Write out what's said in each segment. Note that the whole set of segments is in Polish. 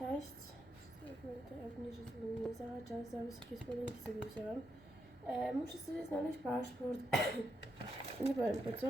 Cześć. Obniżyć, mnie zahacza, za wysokie spodenki sobie wzięłam. E, muszę sobie znaleźć paszport. Nie powiem po co.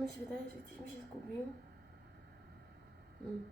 Mi się wydaje, że gdzieś mi się zgubił. Mm.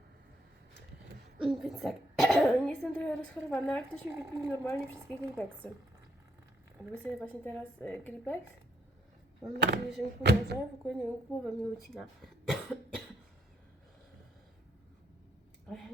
Mm, Więc tak, nie jestem trochę rozchorowana, a ktoś mi wypił normalnie wszystkie gripexy. Robię sobie właśnie teraz e, gripex. Mam nadzieję, że mi pomoże. W ogóle nie wiem, głowę mi ucina.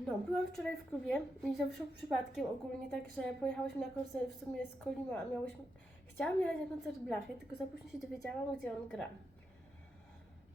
No, byłam wczoraj w klubie i wyszło przypadkiem ogólnie tak, że pojechałyśmy na koncert w sumie z Kolima, a miałyśmy... Chciałam jechać na koncert Blachy, tylko za późno się dowiedziałam, gdzie on gra.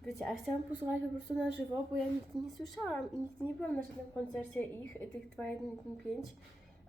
Wiecie, a chciałam posłuchać po prostu na żywo, bo ja nigdy nie słyszałam i nigdy nie byłam na żadnym koncercie ich, tych 2.1.5,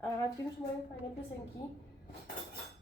a wiem, że mają fajne piosenki.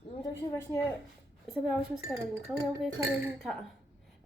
No to się właśnie zebrałyśmy z Karolinką. Ja mówię, Karolinka,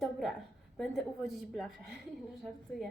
dobra, będę uwodzić blachę. No żartuję.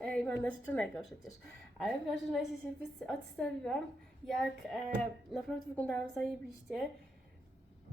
I mam narzeczonego przecież. Ale w każdym razie się odstawiłam, jak e, naprawdę wyglądałam zajebiście.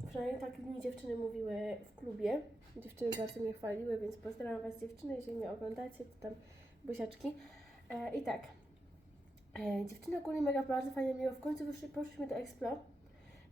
Przynajmniej tak mi dziewczyny mówiły w klubie. Dziewczyny bardzo mnie chwaliły, więc pozdrawiam Was dziewczyny, jeżeli mnie oglądacie, to tam buziaczki. E, I tak, e, dziewczyny ogólnie mega bardzo fajnie miło. W końcu wyszli, poszliśmy do Explo.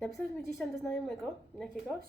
Napisaliśmy gdzieś tam do znajomego jakiegoś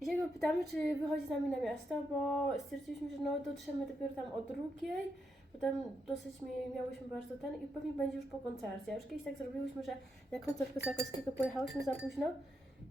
i się go pytamy, czy wychodzi z nami na miasto, bo stwierdziliśmy, że no dotrzemy dopiero tam o drugiej, bo tam dosyć mi, miałyśmy bardzo ten i pewnie będzie już po koncercie. Już kiedyś tak zrobiłyśmy, że na koncert Kosakowskiego pojechałyśmy za późno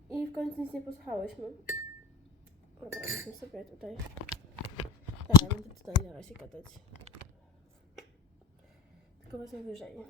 i w końcu nic nie posłuchałyśmy. Dobra, musimy sobie tutaj... Tak, będę tutaj na razie gadać. Tylko wezmę wyżej.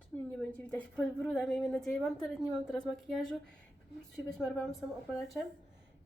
Czy mnie nie będzie widać pod bruda, miejmy nadzieję. Mam teraz, nie mam teraz makijażu. Po prostu się wyśmarowałam samą opalaczem.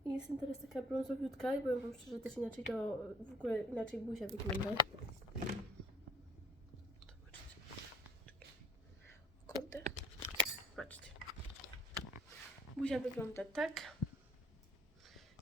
I jestem teraz taka brązowiutka i powiem wam szczerze, też inaczej to w ogóle inaczej buzia wygląda. Zobaczcie. Kurde. Patrzcie. Buzia wygląda tak.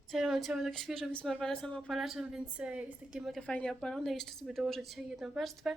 Całe mam ciało tak świeżo wysmarowane samym opalaczem, więc e, jest takie mega fajnie opalone. Jeszcze sobie dołożę dzisiaj jedną warstwę.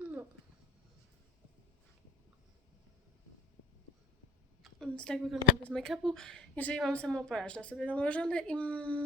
No. Więc tak wyglądam bez make-upu. Jeżeli mam samoopalacz na sobie nałożony i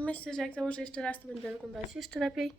myślę, że jak założę jeszcze raz, to będę wyglądać jeszcze lepiej.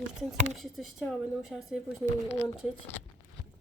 Niechcący mi się coś chciało, będę musiała sobie później łączyć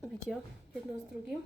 video, jedno z drugim.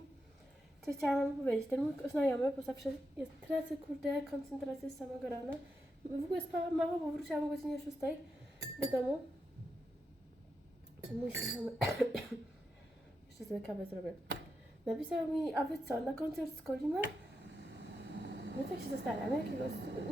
Co chciałam wam powiedzieć, ten mój znajomy, bo zawsze jest tracę, kurde, koncentrację z samego rana. W ogóle spałam mało, bo wróciłam o godzinie 6 do domu. Mój znajomy... Jeszcze sobie kawę zrobię. Napisał mi, a wy co, na koncert z Kolima? No tak się zastanawiam.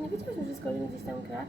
Nie wiedzieliśmy, że z Kolim gdzieś tam gra.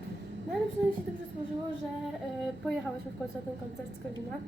No ale przynajmniej się dobrze złożyło, że e, pojechałyśmy w końcu na ten koncert z Kolima.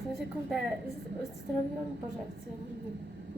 W sensie, kurde, z- z- zrobiłam... Boże, co, nie,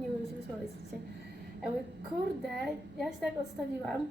nie umiem się wysłowić. Ja mówię, kurde, ja się tak odstawiłam,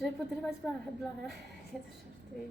żeby podrywać blachę. blachę. Żartuję,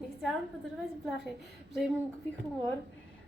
nie, chciałam podrywać blachy, że mam głupi humor,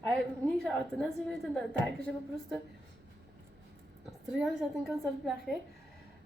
ale mniejsza o to, nazwijmy to tak, że po prostu stroiłam się na ten koncert blachy,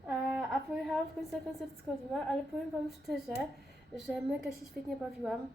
a, a pojechałam w końcu na koncert z Kolima, ale powiem Wam szczerze, że mega się świetnie bawiłam.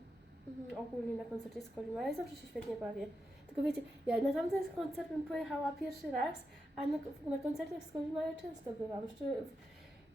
Mhm, ogólnie na koncercie z Kolima, ja zawsze się świetnie bawię. Tylko wiecie, ja na tamten koncert bym pojechała pierwszy raz, a na, na koncertach z Kolima ja często byłam. Szczer,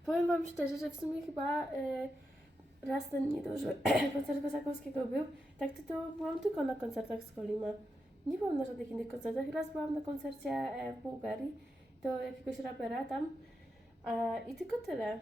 powiem Wam szczerze, że w sumie chyba e, raz ten nieduży koncert Kosakowskiego był, tak to, to byłam tylko na koncertach z Kolima. Nie byłam na żadnych innych koncertach. Raz byłam na koncercie e, w Bułgarii, do jakiegoś rapera tam a, i tylko tyle.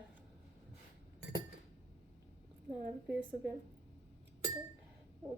No, wypiję sobie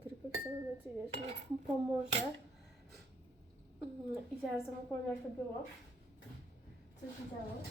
grypek, co mam nadzieję, że mi pomoże. Mm, I wam opowiem, jak to było. Co się działo.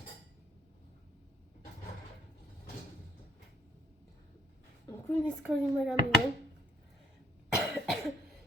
Ogólnie z Colin mega miły.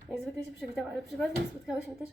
Jak zwykle się przywitał, ale przypadkiem spotkałyśmy też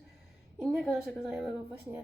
innego naszego znajomego, właśnie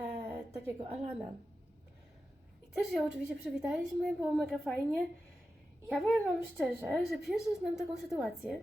e, takiego Alana. I też się oczywiście przywitaliśmy, było mega fajnie. Ja powiem Wam szczerze, że pierwszy raz miałam taką sytuację.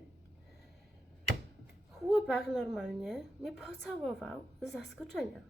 Chłopak normalnie mnie pocałował z zaskoczenia.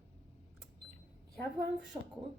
Ja byłam w szoku,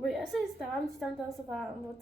bo ja sobie stałam, gdzieś tam dansowałam pod,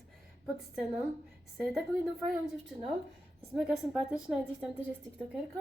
pod sceną z taką jedną fajną dziewczyną, jest mega sympatyczna, gdzieś tam też jest tiktokerką.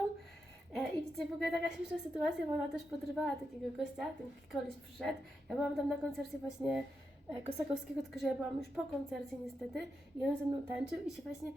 E, I widzicie, w ogóle taka śmieszna sytuacja, bo ona też podrywała takiego gościa, ten koleś przyszedł. Ja byłam tam na koncercie właśnie e, Kosakowskiego, tylko że ja byłam już po koncercie niestety i on ze mną tańczył i się właśnie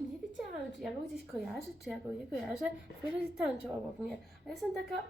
nie wiedziałam, czy ja go gdzieś kojarzę, czy ja go nie kojarzę. W każdym razie tańczył obok mnie. A ja jestem taka,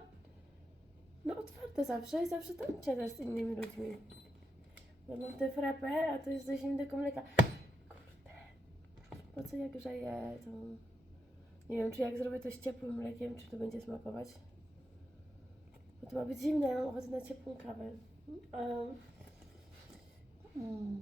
no otwarta zawsze i zawsze tańczę też z innymi ludźmi. Ja mam tę frapę, a to jest ze zimnego mleka. Po co jak grzeję, to... Nie wiem, czy jak zrobię to z ciepłym mlekiem, czy to będzie smakować. Bo to ma być zimne, ja mam ochotę na ciepłą kawę. Um, mm.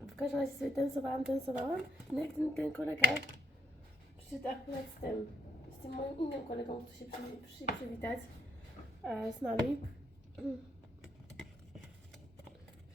W każdym razie sobie tensowałam, tensowałam. No jak ten, ten kolega przyszedł akurat z tym, z tym moim innym kolegą, kto się przy, przy, przywitać e, z nami.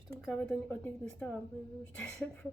Już tą kawę do, od nich dostałam, powiem szczerze, bo...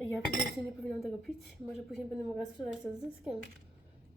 Ja po nie powinnam tego pić. Może później będę mogła sprzedać to z zyskiem.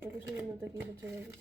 Ja też nie będę takich rzeczy robić.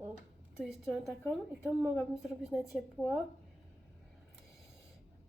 O, tu jeszcze mam taką i tą mogłabym zrobić na ciepło.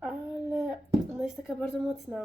Ale ona jest taka bardzo mocna.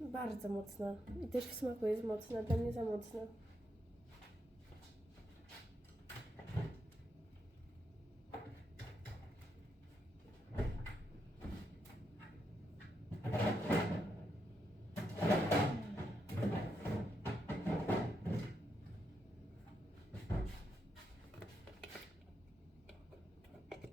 Bardzo mocna. I też w smaku jest mocna, dla mnie za mocna.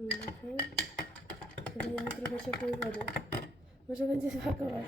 Może? Dodajemy trochę ciepłej wody. Może będzie smakować.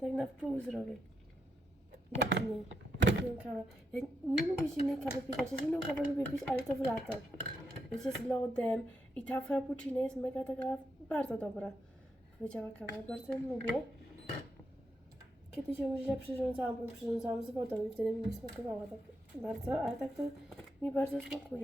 Tak na wpół zrobię. Jak nie? Piję kawę. Ja nie lubię zimnej kawy pić. Znaczy zimną kawę lubię pić, ale to w lato. Wiecie, z lodem. I ta frappuccino jest mega taka bardzo dobra. Powiedziała kawa. Bardzo ją lubię. Kiedyś ją źle przyrządzałam, bo przyrządzałam z wodą i wtedy mi nie smakowała tak bardzo, ale tak to mi bardzo smakuje.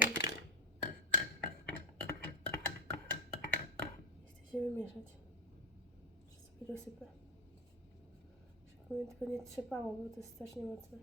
Chcę się wymieszać. Jeszcze sobie dosypę. Żeby mnie tylko nie trzepało, bo to jest strasznie mocne.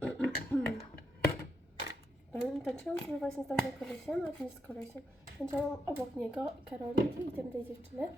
Tańczyłam sobie właśnie z tamtym kolesiem, a nie z kolesiem. Tańczyłam obok niego, Karolinki i tam tej dziewczyny.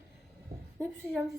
No i przyjrzałam się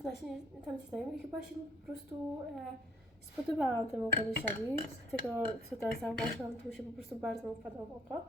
tam ci znajomych i chyba się po prostu e, spodobałam temu kolesiowi. Z tego, co teraz zauważyłam, to mu się po prostu bardzo mu wpadło w oko.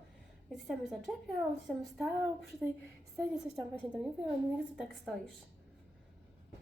Gdzieś tam mnie zaczepiał, gdzieś tam stał przy tej scenie, coś tam właśnie tam mówił, ale nie tak stoisz.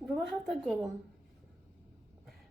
Bo tak głową.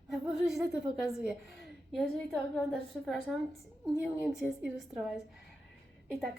Na Boże źle to pokazuje. Jeżeli to oglądasz, przepraszam, nie umiem Cię zilustrować. I tak.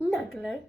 Nagle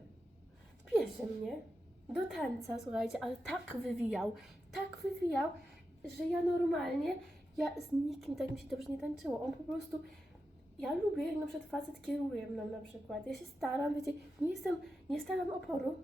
bierze mnie do tańca, słuchajcie, ale tak wywijał, tak wywijał, że ja normalnie, ja z nikim tak mi się dobrze nie tańczyło. On po prostu, ja lubię, jak na przykład facet kieruje mną na przykład. Ja się staram, wiecie, nie jestem, nie stawiam oporu.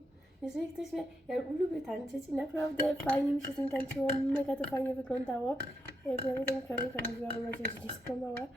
Jeżeli ktoś mnie, ja lubię tańczyć i naprawdę fajnie mi się z nim tańczyło, mega to fajnie wyglądało. Jak nawet ten Karinka mówiła, mam nadzieję, że nie skłamała.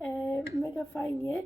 E, mega fajnie.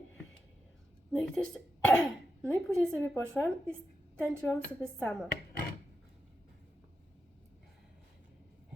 No i też, no i później sobie poszłam i tańczyłam sobie sama.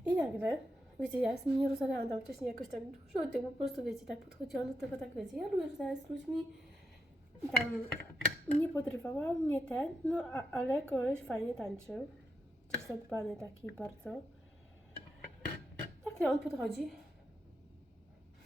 I nagle, wiecie, ja z nie rozmawiałam tam wcześniej jakoś tak dużo, tylko po prostu, wiecie, tak podchodziłam do tego, tak wiecie, ja lubię rozmawiać z ludźmi, tam nie podrywałam, nie ten, no a, ale koleś fajnie tańczył, gdzieś zadbany taki bardzo. Tak, on podchodzi,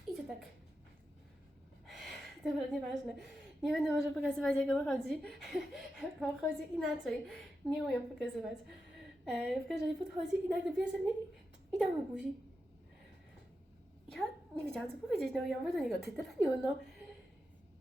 idzie tak. Dobra, nieważne. Nie będę może pokazywać, jak on chodzi, bo chodzi inaczej. Nie umiem pokazywać. E, w każdym razie podchodzi i nagle bierze mnie i, i dał mi buzi. Ja nie wiedziałam, co powiedzieć. No ja mówię do niego, ty Tefaniu, no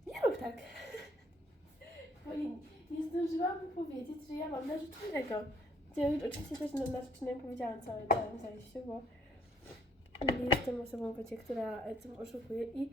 nie rób tak. Bo nie, nie zdążyłam mu powiedzieć, że ja mam narzeczonego. Oczywiście też na narzeczonym powiedziałam całe całym zajściu, bo nie jestem osobą, która e, tym oszukuje i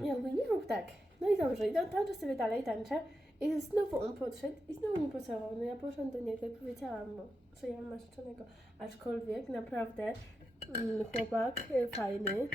ja mówię, nie rób tak. No i dobrze, i tam- tańczę sobie dalej, tańczę. I znowu on podszedł i znowu mi pocałował. No ja poszłam do niego i powiedziałam mu, że ja mam narzeczonego. Aczkolwiek naprawdę mm, chłopak y, fajny.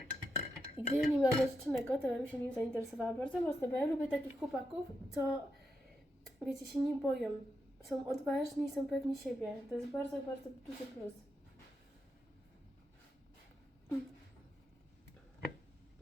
I gdybym nie miała narzeczonego, to bym się nim zainteresowała bardzo mocno, bo ja lubię takich chłopaków, co wiecie, się nie boją. Są odważni, są pewni siebie. To jest bardzo, bardzo duży plus.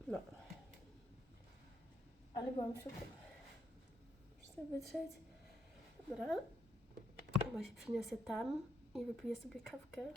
No. Ale byłam w szoku. Muszę wytrzeć. Dobra. Chyba się przeniosę tam i wypiję sobie kawkę.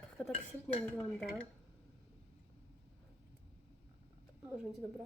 Kawka tak średnio wygląda. Może będzie dobra.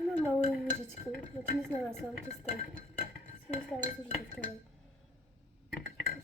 Nie mam małej łyżeczki. Znaczy nie znalazłam czystej. Nie zostało zużyte wczoraj.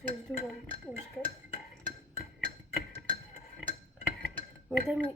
Wziąć dużą łyżkę. Bo ten mi,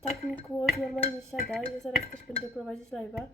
tak mi głos normalnie siada. Ja zaraz też będę prowadzić live'a.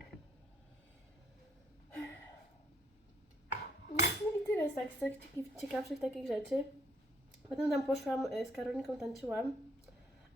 No i tyle z tak, z takich ciekawszych takich rzeczy. Potem tam poszłam y, z Karoliną, tańczyłam.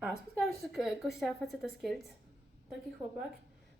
A, spotkałam się k- gościa faceta z Kielc. Taki chłopak.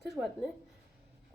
Też ładny.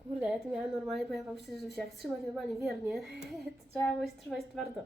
Kurde, ja to miałam normalnie, powiem wam szczerze, żeby się jak trzymać normalnie wiernie, to trzeba było się trzymać twardo.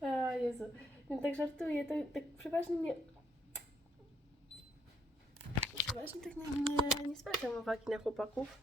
O Jezu. No tak żartuję, to tak przeważnie nie... Przeważnie tak nie, nie, nie zwracam uwagi na chłopaków.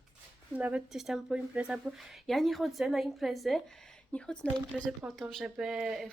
Nawet gdzieś tam po imprezach, bo ja nie chodzę na imprezy, nie chodzę na imprezy po to, żeby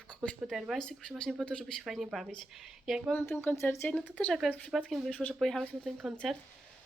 kogoś poderwać, tylko przeważnie po to, żeby się fajnie bawić. Jak byłam na tym koncercie, no to też akurat przypadkiem wyszło, że pojechałyśmy na ten koncert,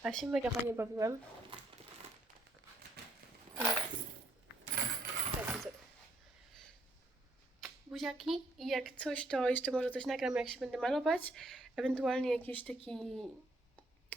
a się mega fajnie bawiłam. Buziaki i jak coś, to jeszcze może coś nagram, jak się będę malować. Ewentualnie jakiś taki...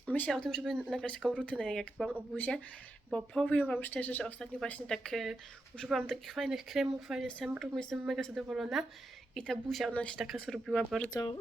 Myślę o tym, żeby nagrać taką rutynę, jak byłam o buzie, bo powiem Wam szczerze, że ostatnio właśnie tak e, używałam takich fajnych kremów, fajny serum, jestem mega zadowolona i ta buzia, ona się taka zrobiła bardzo,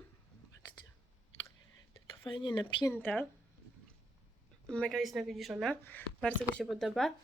patrzcie, taka fajnie napięta, mega jest nawilżona, bardzo mi się podoba,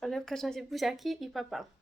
ale w każdym razie buziaki i papa.